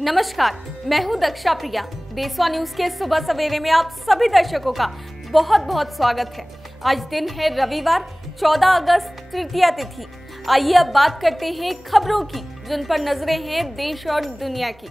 नमस्कार, मैं हूँ दक्षा प्रिया। बेसवा न्यूज़ के सुबह सवेरे में आप सभी दर्शकों का बहुत बहुत स्वागत है। आज दिन है रविवार 14 अगस्त, तृतीय तिथि। आइए अब बात करते हैं खबरों की, जिन पर नज़रें हैं देश और दुनिया की।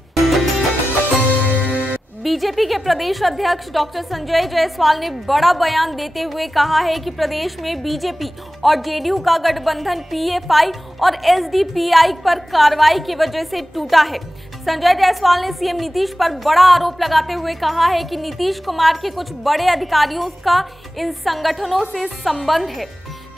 बीजेपी के प्रदेश अध्यक्ष डॉक्टर संजय जायसवाल ने बड़ा बयान देते हुए कहा है कि प्रदेश में बीजेपी और जेडीयू का गठबंधन पीएफआई और एसडीपीआई पर कार्रवाई की वजह से टूटा है। संजय जायसवाल ने सीएम नीतीश पर बड़ा आरोप लगाते हुए कहा है कि नीतीश कुमार के कुछ बड़े अधिकारियों का इन संगठनों से संबंध है।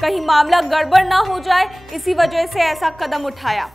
कहीं मामला गड़बड़ ना हो जाए, इसी वजह से ऐसा कदम उठाया।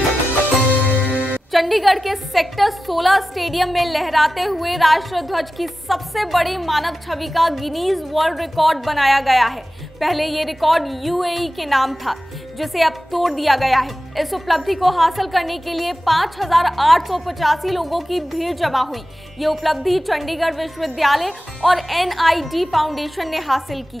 चंडीगढ़ के सेक्टर 16 स्टेडियम में लहराते हुए राष्ट्र ध्वज की सबसे बड़ी मानव छवि का गिनीज वर्ल्ड रिकॉर्ड बनाया गया है। पहले ये रिकॉर्ड यूएई के नाम था जिसे अब तोड़ दिया गया है। इस उपलब्धि को हासिल करने के लिए 5,885 लोगों की भीड़ जमा हुई। ये उपलब्धि चंडीगढ़ विश्वविद्यालय और एनआईडी फाउंडेशन ने हासिल की।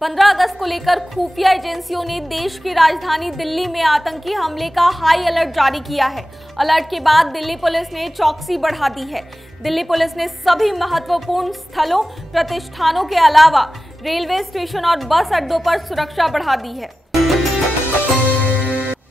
15 अगस्त को लेकर खुफिया एजेंसियों ने देश की राजधानी दिल्ली में आतंकी हमले का हाई अलर्ट जारी किया है। अलर्ट के बाद दिल्ली पुलिस ने चौकसी बढ़ा दी है। दिल्ली पुलिस ने सभी महत्वपूर्ण स्थलों, प्रतिष्ठानों के अलावा रेलवे स्टेशन और बस अड्डों पर सुरक्षा बढ़ा दी है।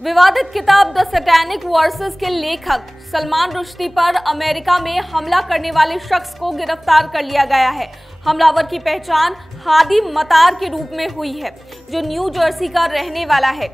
विवादित किताब द सैटैनिक वर्सेस के लेखक सलमान रुश्ती पर अमेरिका में हमला करने वाले शख्स को गिरफ़्तार कर लिया गया है। हमलावर की पहचान हादी मतार के रूप में हुई है, जो न्यू जर्सी का रहने वाला है।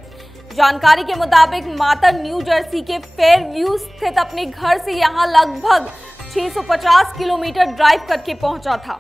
जानकारी के मुताबिक मातर न्यू जर्सी के फेयर व्यू स्थित अपने घर से यहाँ लगभग 650 किलोमीटर ड्राइव करके पहुँचा था।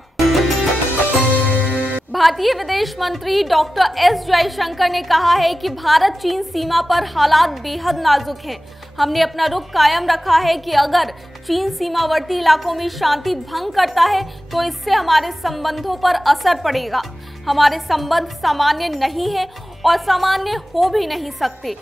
भारतीय विदेश मंत्री डॉक्टर एस जयशंकर ने कहा है कि भारत चीन सीमा पर हालात बेहद नाजुक हैं। हमने अपना रुख कायम रखा है कि अगर चीन सीमावर्ती इलाकों में शांति भंग करता है तो इससे हमारे संबंधों पर असर पड़ेगा। हमारे संबंध सामान्य नहीं है और सामान्य हो भी नहीं सकते।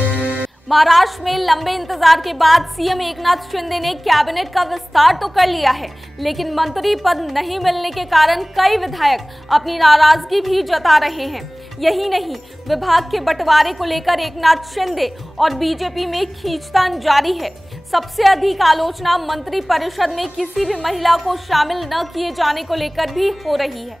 महाराष्ट्र में लंबे इंतज़ार के बाद सीएम एकनाथ शिंदे ने कैबिनेट का विस्तार तो कर लिया है, लेकिन मंत्री पद नहीं मिलने के कारण कई विधायक अपनी नाराज़गी भी जता रहे हैं। यही नहीं, विभाग के बंटवारे को लेकर एकनाथ शिंदे और बीजेपी में खींचतान जारी है। सबसे अधिक आलोचना मंत्री परिषद में किसी भी महिला को शामिल न किए जाने को लेकर भी हो रही है।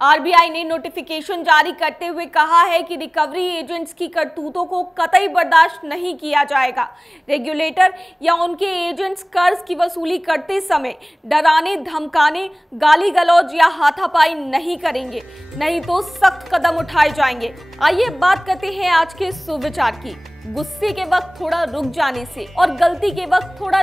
आरबीआई ने नोटिफिकेशन जारी करते हुए कहा है कि रिकवरी एजेंट्स की करतूतों को कतई बर्दाश्त नहीं किया जाएगा। रेगुलेटर या उनके एजेंट्स कर्ज की वसूली करते समय डराने, धमकाने गाली गलौज या हाथापाई नहीं करेंगे। नहीं तो सख्त कदम उठाए जाएँगे। आइए बात करते हैं आज के सुविचार की। गुस्से के वक्त थोड़ा रुक जाने से और गलती के वक्त थोड़ा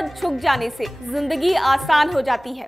झुक जाने से ज़िंदगी आसान हो जाती है।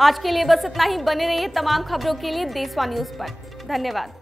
आज के लिए बस इतना ही। बने रहिए तमाम खबरों के लिए देशवा न्यूज़ पर। धन्यवाद।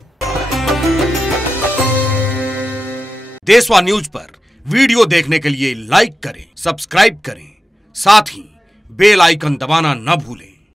देशवा न्यूज़ पर वीडियो देखने के लिए लाइक करें, सब्सक्राइब करें। साथ ही बेल आइकन दबाना न भूलें।